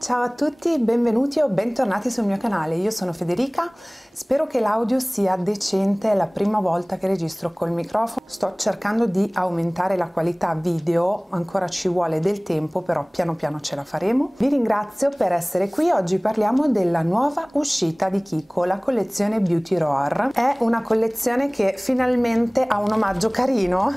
Ciao a tutti, benvenuti o bentornati sul mio canale. Io sono Federica, spero che l'audio sia decente, è la prima volta che registro col microfono. Sto cercando di aumentare la qualità video, ancora ci vuole del tempo, però piano piano ce la faremo. Vi ringrazio per essere qui, oggi parliamo della nuova uscita di Kiko, la collezione Beauty Roar. È una collezione che finalmente ha un omaggio carino,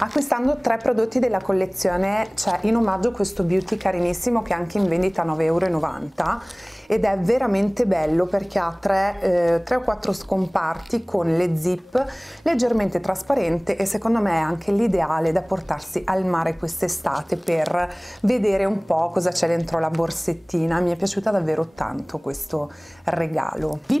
acquistando tre prodotti della collezione c'è in omaggio questo beauty carinissimo che è anche in vendita a 9,90 euro ed è veramente bello perché ha tre, eh, o quattro scomparti con le zip leggermente trasparente e secondo me è anche l'ideale da portarsi al mare quest'estate per vedere un po' cosa c'è dentro la borsettina. Mi è piaciuta davvero tanto questo regalo. Vi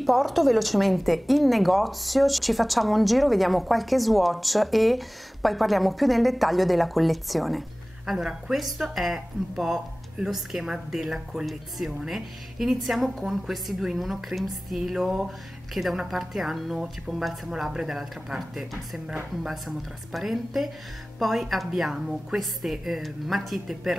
porto velocemente in negozio ci facciamo un giro vediamo qualche swatch e poi parliamo più nel dettaglio della collezione. Allora questo è un po' lo schema della collezione. Iniziamo con questi due in uno cream stilo che da una parte hanno tipo un balsamo labbra e dall'altra parte sembra un balsamo trasparente. Poi abbiamo queste eh, matite per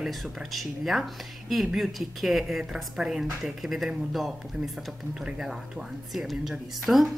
le sopracciglia. Il beauty che è trasparente che vedremo dopo che mi è stato appunto regalato anzi abbiamo già visto.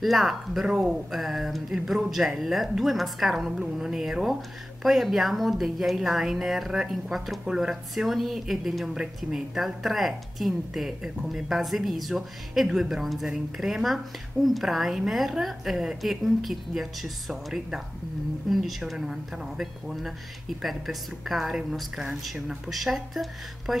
La brow eh, il brow gel due mascara uno blu uno nero poi abbiamo degli eyeliner in quattro colorazioni e degli ombretti metal tre tinte eh, come base viso e due bronzer in crema un primer eh, e un kit di accessori da mm, 11,99€ con i pad per struccare, uno scrunch e una pochette, poi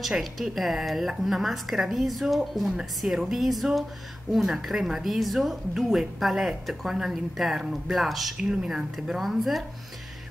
c'è eh, una maschera viso, un siero viso, una crema viso, due palette con all'interno blush, illuminante bronzer,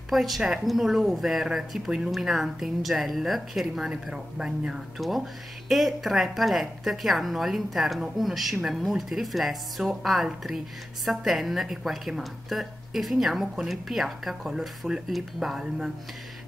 poi c'è un all over tipo illuminante in gel che rimane però bagnato e tre palette che hanno all'interno uno shimmer multiriflesso, altri satin e qualche matte e finiamo con il PH Colorful Lip Balm.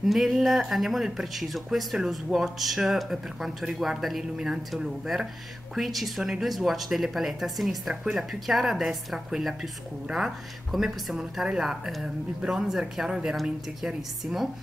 Nel, andiamo nel preciso, questo è lo swatch eh, per quanto riguarda l'illuminante all over, qui ci sono i due swatch delle palette, a sinistra quella più chiara, a destra quella più scura, come possiamo notare la, eh, il bronzer chiaro è veramente chiarissimo,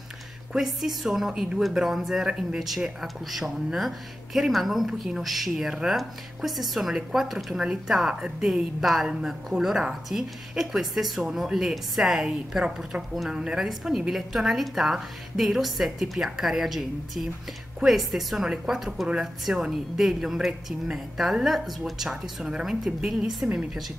questi sono i due bronzer invece a cushion che rimangono un pochino sheer. Queste sono le quattro tonalità dei balm colorati e queste sono le sei, però purtroppo una non era disponibile, tonalità dei rossetti pH reagenti. Queste sono le quattro colorazioni degli ombretti metal swatchati, sono veramente bellissime, mi piace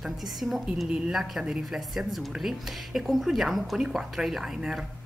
tantissimo il lilla che ha dei riflessi azzurri e concludiamo con i quattro eyeliner.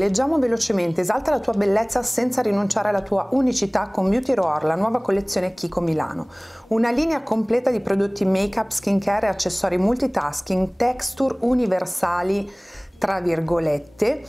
Leggiamo velocemente, esalta la tua bellezza senza rinunciare alla tua unicità con Beauty Roar, la nuova collezione Kiko Milano. Una linea completa di prodotti make-up, skincare e accessori multitasking, texture universali, tra virgolette,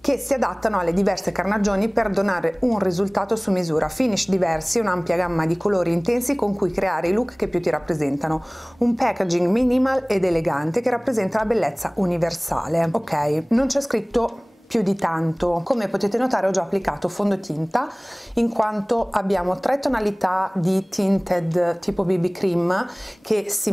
che si adattano alle diverse carnagioni per donare un risultato su misura, finish diversi un'ampia gamma di colori intensi con cui creare i look che più ti rappresentano, un packaging minimal ed elegante che rappresenta la bellezza universale. Ok, non c'è scritto più di tanto. Come potete notare ho già applicato fondotinta in quanto abbiamo tre tonalità di tinted tipo BB cream che si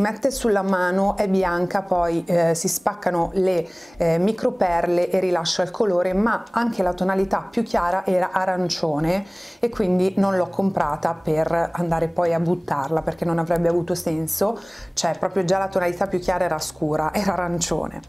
mette sulla mano, è bianca, poi eh, si spaccano le eh, micro perle e rilascia il colore, ma anche la tonalità più chiara era arancione e quindi non l'ho comprata per andare poi a buttarla perché non avrebbe avuto senso, cioè proprio già la tonalità più chiara era scura, era arancione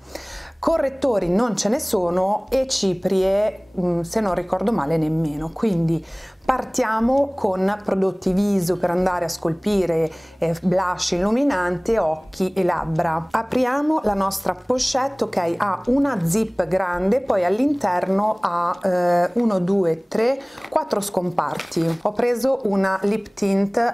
correttori non ce ne sono e ciprie mm, se non ricordo male nemmeno. Quindi partiamo con prodotti viso per andare a scolpire eh, blush illuminante occhi e labbra. Apriamo la nostra pochette ok? Ha una zip grande poi all'interno ha 1 2 3 4 scomparti. Ho preso una lip tint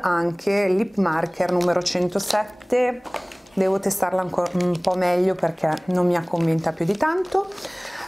anche lip marker numero 107 devo testarla ancora un po' meglio perché non mi ha convinta più di tanto.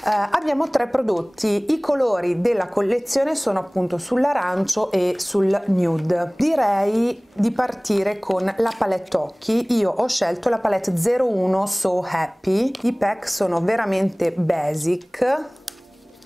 Eh, abbiamo tre prodotti. I colori della collezione sono appunto sull'arancio e sul nude. Direi di partire con la palette occhi. Io ho scelto la palette 01 So Happy. I pack sono veramente basic.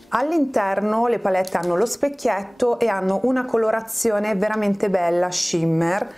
All'interno le palette hanno lo specchietto e hanno una colorazione veramente bella, shimmer,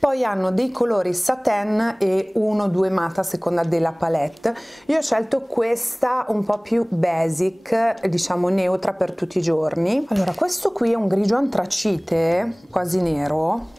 poi hanno dei colori satin e uno due matte a seconda della palette. Io ho scelto questa un po' più basic diciamo neutra per tutti i giorni. Allora questo qui è un grigio antracite quasi nero.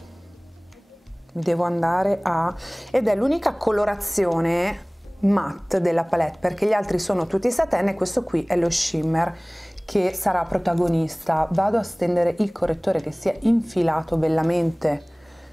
Mi devo andare a ed è l'unica colorazione matte della palette perché gli altri sono tutti satin e questo qui è lo shimmer che sarà protagonista. Vado a stendere il correttore che si è infilato bellamente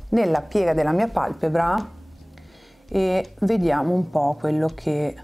nella piega della mia palpebra e vediamo un po' quello che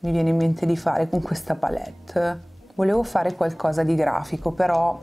mi viene in mente di fare con questa palette. Volevo fare qualcosa di grafico, però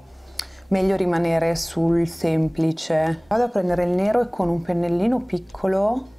meglio rimanere sul semplice. Vado a prendere il nero e con un pennellino piccolo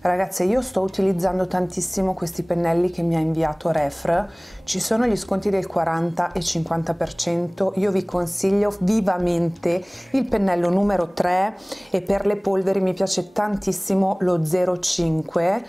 Ragazze io sto utilizzando tantissimo questi pennelli che mi ha inviato Refr, ci sono gli sconti del 40 e 50%, io vi consiglio vivamente il pennello numero 3 e per le polveri mi piace tantissimo lo 05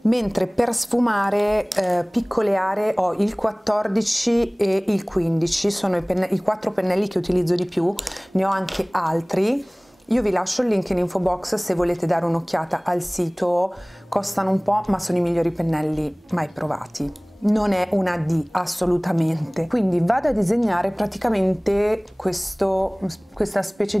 mentre per sfumare eh, piccole aree ho il 14 e il 15 sono i, i quattro pennelli che utilizzo di più. Ne ho anche altri io vi lascio il link in info box se volete dare un'occhiata al sito, costano un po' ma sono i migliori pennelli mai provati. Non è una D assolutamente. Quindi vado a disegnare praticamente questo, questa specie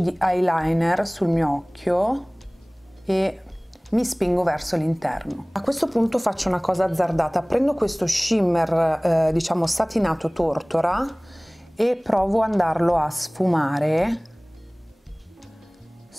di eyeliner sul mio occhio e mi spingo verso l'interno. A questo punto faccio una cosa azzardata, prendo questo shimmer eh, diciamo satinato tortora e provo ad andarlo a sfumare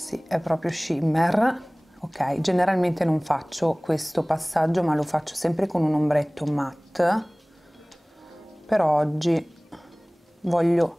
sì, è proprio shimmer. Ok, generalmente non faccio questo passaggio, ma lo faccio sempre con un ombretto matte. Per oggi voglio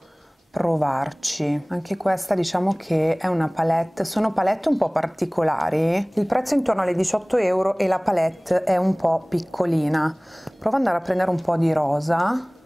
provarci. Anche questa diciamo che è una palette, sono palette un po' particolari. Il prezzo è intorno alle 18 euro e la palette è un po' piccolina. Provo ad andare a prendere un po' di rosa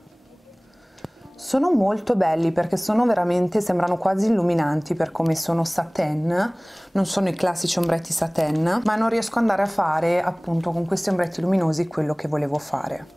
sono molto belli perché sono veramente, sembrano quasi illuminanti per come sono satin, non sono i classici ombretti satin, ma non riesco ad andare a fare appunto con questi ombretti luminosi quello che volevo fare.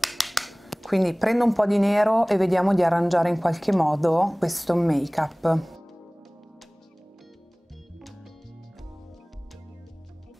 Quindi prendo un po' di nero e vediamo di arrangiare in qualche modo questo make up.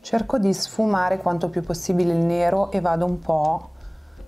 Cerco di sfumare quanto più possibile il nero e vado un po'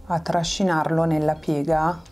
a trascinarlo nella piega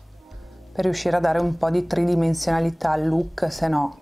per riuscire a dare un po' di tridimensionalità al look, se no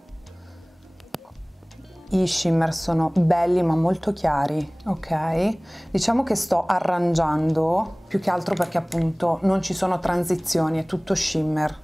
i shimmer sono belli ma molto chiari, ok? Diciamo che sto arrangiando più che altro perché appunto non ci sono transizioni, è tutto shimmer.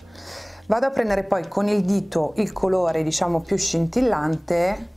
Vado a prendere poi con il dito il colore diciamo più scintillante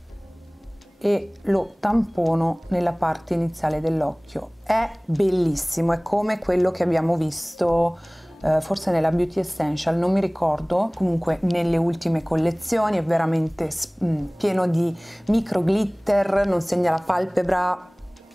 e lo tampono nella parte iniziale dell'occhio. È bellissimo, è come quello che abbiamo visto eh, forse nella Beauty Essential, non mi ricordo, comunque nelle ultime collezioni è veramente mh, mm, pieno di micro glitter, non segna la palpebra,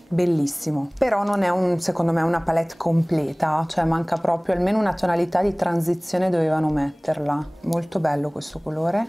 bellissimo. Però non è un, secondo me una palette completa cioè manca proprio almeno una tonalità di transizione dovevano metterla. Molto bello questo colore.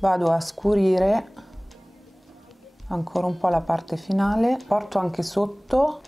Vado a scurire ancora un po' la parte finale. Porto anche sotto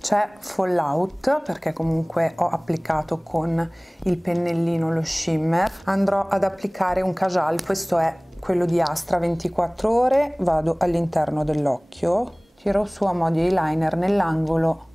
c'è fallout perché comunque ho applicato con il pennellino lo shimmer. Andrò ad applicare un cajal questo è quello di Astra 24 ore vado all'interno dell'occhio tiro su a mo' eyeliner nell'angolo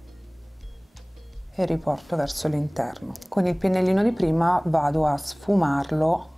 e riporto verso l'interno. Con il pennellino di prima vado a sfumarlo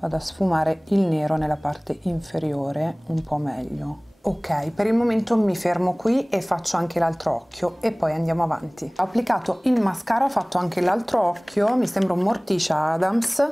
vado a sfumare il nero nella parte inferiore un po' meglio Ok, per il momento mi fermo qui e faccio anche l'altro occhio e poi andiamo avanti. Ho applicato il mascara, ho fatto anche l'altro occhio, mi sembra un Morticia Adams,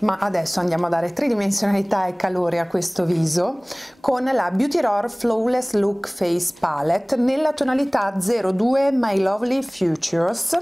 ma adesso andiamo a dare tridimensionalità e calore a questo viso con la Beauty Roar Flawless Look Face Palette nella tonalità 02 My Lovely Futures.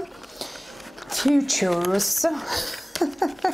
Futures.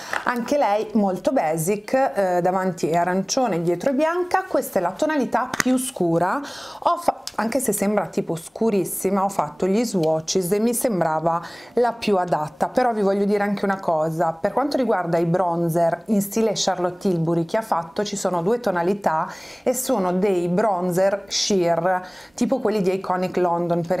anche lei molto basic eh, davanti è arancione dietro è bianca. Questa è la tonalità più scura. Ho, anche se sembra tipo scurissima ho fatto gli swatches e mi sembrava la più adatta. Però vi voglio dire anche una cosa. Per quanto riguarda i bronzer in stile Charlotte Tilbury che ha fatto ci sono due tonalità e sono dei bronzer sheer tipo quelli di Iconic London per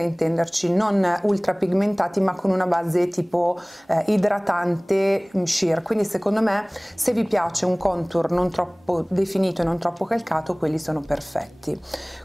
intenderci. Non ultra pigmentati ma con una base tipo eh, idratante mm, sheer. Quindi secondo me se vi piace un contour non troppo definito e non troppo calcato quelli sono perfetti.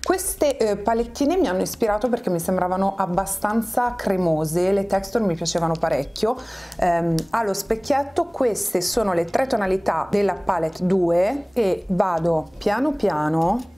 Queste eh, palettine mi hanno ispirato perché mi sembravano abbastanza cremose, le texture mi piacevano parecchio. Um, allo specchietto queste sono le tre tonalità della palette 2 e vado piano piano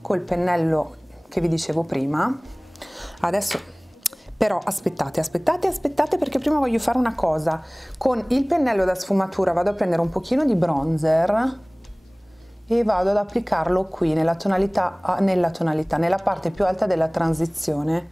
col pennello che vi dicevo prima. Adesso però aspettate, aspettate, aspettate perché prima voglio fare una cosa. Con il pennello da sfumatura vado a prendere un pochino di bronzer e vado ad applicarlo qui nella tonalità, ah, nella tonalità, nella parte più alta della transizione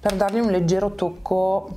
per dargli un leggero tocco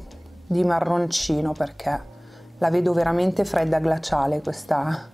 di marroncino perché la vedo veramente fredda glaciale questa,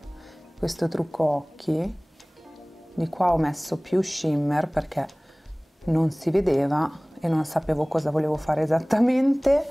questo trucco occhi. Di qua ho messo più shimmer perché non si vedeva e non sapevo cosa volevo fare esattamente,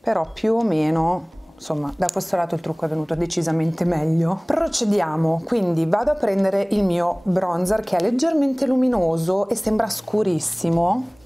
però più o meno insomma da questo lato il trucco è venuto decisamente meglio. Procediamo. Quindi vado a prendere il mio bronzer che è leggermente luminoso e sembra scurissimo.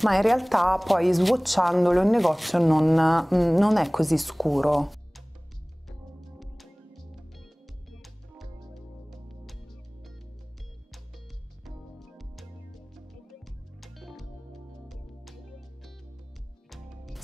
Ma in realtà poi swatchandolo in negozio non, non è così scuro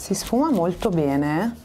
si sfuma molto bene,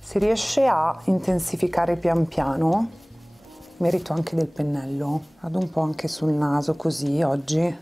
si riesce a intensificare pian piano, merito anche del pennello, vado un po' anche sul naso così oggi,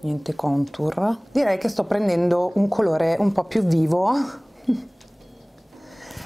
niente contour. Direi che sto prendendo un colore un po' più vivo,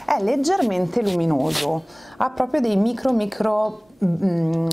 è leggermente luminoso, ha proprio dei micro micro mm,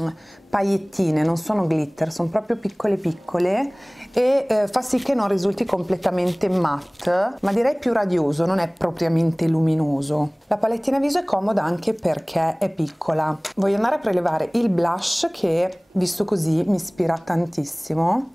paillettine, non sono glitter, sono proprio piccole piccole e eh, fa sì che non risulti completamente matte, ma direi più radioso, non è propriamente luminoso. La palettina viso è comoda anche perché è piccola. Voglio andare a prelevare il blush che, visto così, mi ispira tantissimo.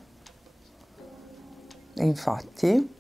E infatti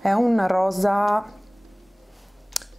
è un rosa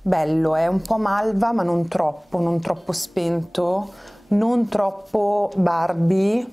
bello, è un po' malva ma non troppo, non troppo spento, non troppo Barbie,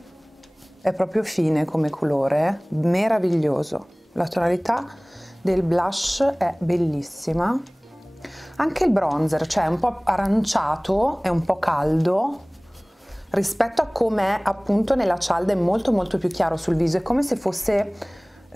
è proprio fine come colore, meraviglioso. La tonalità del blush è bellissima. Anche il bronzer, cioè un po' aranciato, è un po' caldo, rispetto a com'è appunto nella cialda è molto molto più chiaro sul viso, è come se fosse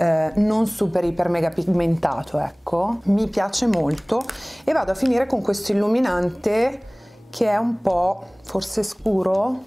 eh, non super iper mega pigmentato, ecco. Mi piace molto e vado a finire con questo illuminante che è un po' forse scuro,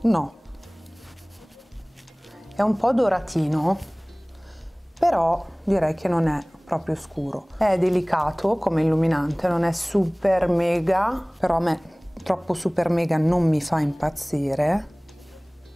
no, è un po' doratino, però direi che non è proprio scuro. È delicato come illuminante, non è super mega, però a me troppo super mega non mi fa impazzire.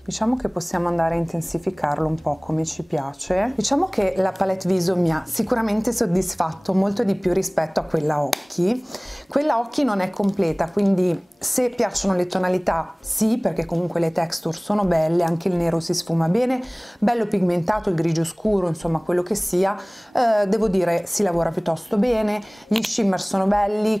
Diciamo che possiamo andare a intensificarlo un po' come ci piace. Diciamo che la palette viso mi ha sicuramente soddisfatto molto di più rispetto a quella occhi. Quella occhi non è completa, quindi se piacciono le tonalità sì, perché comunque le texture sono belle, anche il nero si sfuma bene, bello pigmentato, il grigio scuro, insomma quello che sia, eh, devo dire si lavora piuttosto bene, gli shimmer sono belli,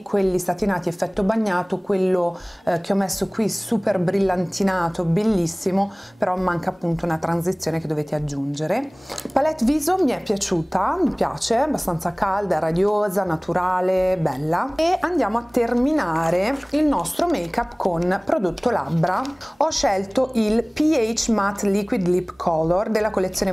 quelli satinati effetto bagnato, quello eh, che ho messo qui super brillantinato, bellissimo, però manca appunto una transizione che dovete aggiungere. Palette viso mi è piaciuta, mi piace, abbastanza calda, radiosa, naturale, bella e andiamo a terminare il nostro make up con prodotto labbra ho scelto il PH Matte Liquid Lip Color della collezione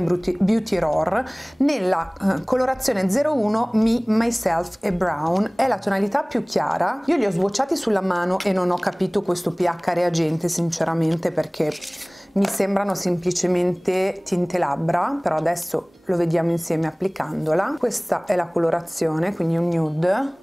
Beauty Roar. Nella eh, colorazione 01 Me, Myself e Brown. È la tonalità più chiara. Io li ho swatchati sulla mano e non ho capito questo pH reagente sinceramente perché mi sembrano semplicemente tinte labbra però adesso lo vediamo insieme applicandola. Questa è la colorazione quindi un nude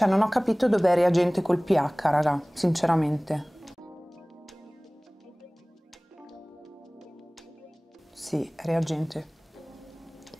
Cioè non ho capito dov'è reagente col pH, raga, sinceramente. Sì, reagente.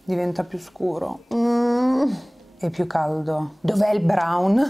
Diventa più scuro. Mm. E più caldo. Dov'è il brown?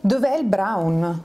Dov'è il brown?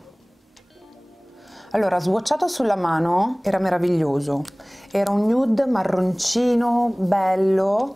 Allora, swatchato sulla mano era meraviglioso, era un nude marroncino, bello,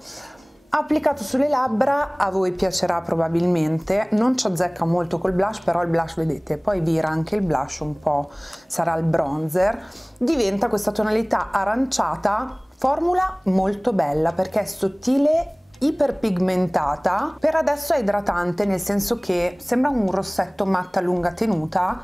applicato sulle labbra a voi piacerà probabilmente. Non ci azzecca molto col blush però il blush vedete poi vira anche il blush un po' sarà il bronzer. Diventa questa tonalità aranciata formula molto bella perché è sottile iperpigmentata per adesso è idratante nel senso che sembra un rossetto matta lunga tenuta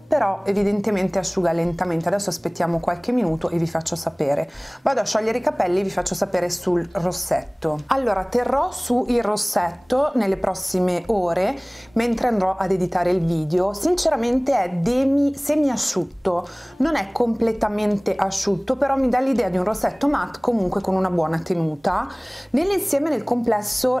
però evidentemente asciuga lentamente. Adesso aspettiamo qualche minuto e vi faccio sapere. Vado a sciogliere i capelli e vi faccio sapere sul rossetto. Allora, terrò su il rossetto nelle prossime ore mentre andrò ad editare il video. Sinceramente è demi semi asciutto, non è completamente asciutto, però mi dà l'idea di un rossetto matte comunque con una buona tenuta. Nell'insieme, nel complesso,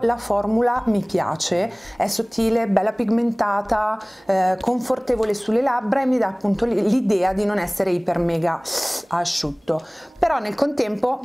la formula mi piace, è sottile, bella pigmentata, eh, confortevole sulle labbra sopra e mi dà appunto l'idea di non essere iper mega asciutto. Però nel contempo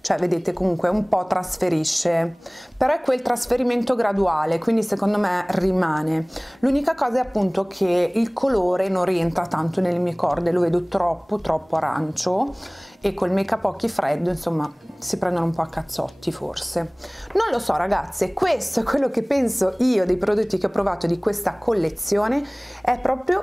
cioè vedete comunque un po' trasferisce. Però è quel trasferimento graduale quindi secondo me rimane. L'unica cosa è appunto che il colore non rientra tanto nelle mie corde lo vedo troppo troppo arancio e col make up occhi freddo insomma si prendono un po' a cazzotti forse non lo so ragazze questo è quello che penso io dei prodotti che ho provato di questa collezione è proprio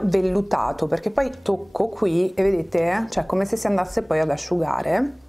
vellutato perché poi tocco qui e vedete eh? cioè come se si andasse poi ad asciugare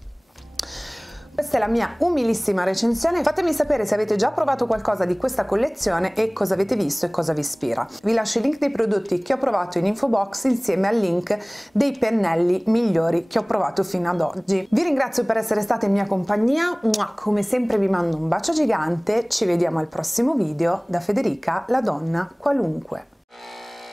questa è la mia umilissima recensione, fatemi sapere se avete già provato qualcosa di questa collezione e cosa avete visto e cosa vi ispira. Vi lascio il link dei prodotti che ho provato in info box insieme al link dei pennelli migliori che ho provato fino ad oggi. Vi ringrazio per essere state in mia compagnia, come sempre vi mando un bacio gigante, ci vediamo al prossimo video da Federica, la donna qualunque.